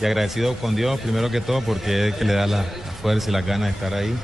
y agradecido con Dios primero que todo porque es el que le da la, la fuerza y las ganas de estar ahí.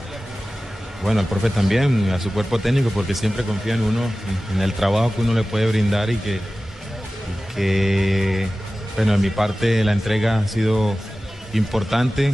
Bueno, al profe también, a su cuerpo técnico, porque siempre confía en uno, en, en el trabajo que uno le puede brindar y que, y que, bueno, en mi parte la entrega ha sido importante.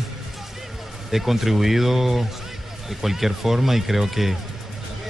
He contribuido de cualquier forma y creo que,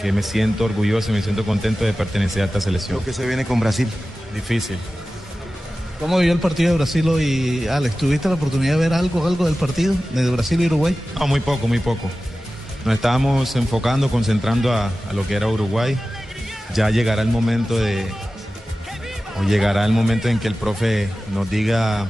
que me siento orgulloso y me siento contento de pertenecer a esta selección. Lo que se viene con Brasil. Difícil. ¿Cómo vivió el partido de Brasil hoy, Alex? ¿Tuviste la oportunidad de ver algo, algo del partido de Brasil y Uruguay? No, muy poco, muy poco. Nos estábamos enfocando, concentrando a, a lo que era Uruguay. Ya llegará el momento de, o llegará el momento en que el profe nos diga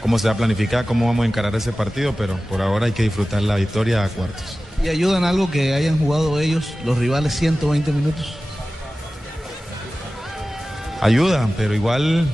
cómo se va a planificar, cómo vamos a encarar ese partido, pero por ahora hay que disfrutar la victoria a cuartos. ¿Y ayudan algo que hayan jugado ellos, los rivales, 120 minutos? Ayuda, pero igual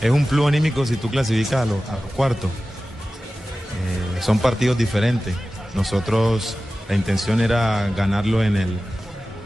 es un plus anímico si tú clasificas a los, cuartos. Eh, son partidos diferentes. Nosotros, la intención era ganarlo en, el,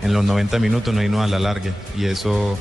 en los 90 minutos, no irnos a la larga. Y eso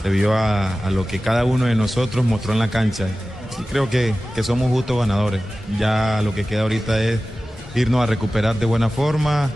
se vio a, lo que cada uno de nosotros mostró en la cancha. Creo que, que somos justos ganadores. Ya lo que queda ahorita es irnos a recuperar de buena forma,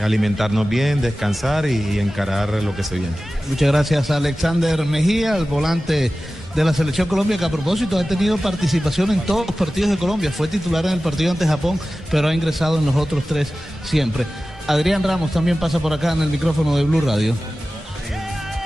alimentarnos bien, descansar y, y encarar lo que se viene. Muchas gracias a Alexander Mejía, el volante de la Selección Colombia, que a propósito ha tenido participación en todos los partidos de Colombia. Fue titular en el partido ante Japón, pero ha ingresado en los otros tres siempre. Adrián Ramos también pasa por acá en el micrófono de Blue Radio.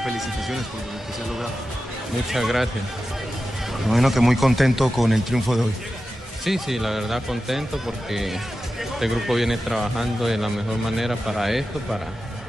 Felicitaciones por lo que se ha logrado. Muchas gracias. Imagino que muy contento con el triunfo de hoy. Sí, sí, la verdad contento porque este grupo viene trabajando de la mejor manera para esto, para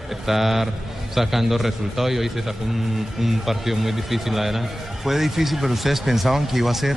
estar sacando resultados y hoy se sacó un, un partido muy difícil adelante. Fue difícil, pero ustedes pensaban que iba a ser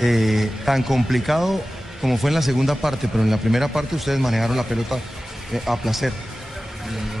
eh, tan complicado como fue en la segunda parte, pero en la primera parte ustedes manejaron la pelota eh, a placer.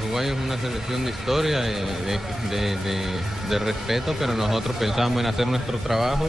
Uruguay es una selección de historia, de, de- de- de- de respeto, pero nosotros pensamos en hacer nuestro trabajo.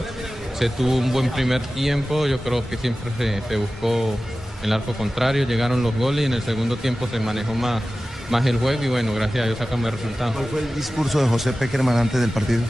Se tuvo un buen primer tiempo, yo creo que siempre se, se buscó el arco contrario, llegaron los goles y en el segundo tiempo se manejó más, más el juego y bueno, gracias a Dios sacamos el resultado. ¿Cuál fue el discurso de José Peckerman antes del partido?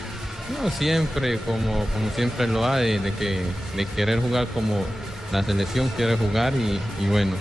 No, siempre, como, como siempre lo ha, de, de que, de querer jugar como la selección quiere jugar y, y bueno,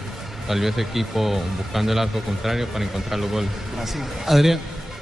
salió ese equipo buscando el arco contrario para encontrar los goles. Brasil. Adrián,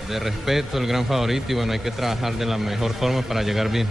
De respeto, el gran favorito y bueno, hay que trabajar de la mejor forma para llegar bien.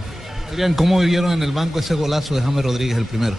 Adrián, ¿cómo vivieron en el banco ese golazo de James Rodríguez, el primero?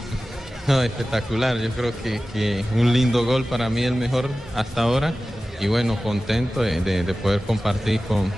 No, espectacular, yo creo que, que un lindo gol para mí el mejor hasta ahora y bueno, contento de, de- de poder compartir con,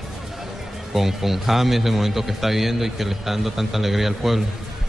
con, con James el momento que está viviendo y que le está dando tanta alegría al pueblo.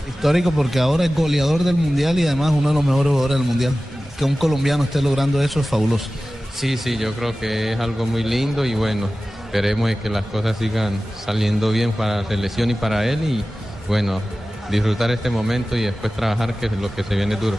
Histórico porque ahora es goleador del Mundial y además uno de los mejores jugadores del Mundial. Que un colombiano esté logrando eso es fabuloso. Sí, sí, yo creo que es algo muy lindo y bueno, esperemos que las cosas sigan saliendo bien para la selección y para él y bueno, disfrutar este momento y después trabajar que es lo que se viene duro.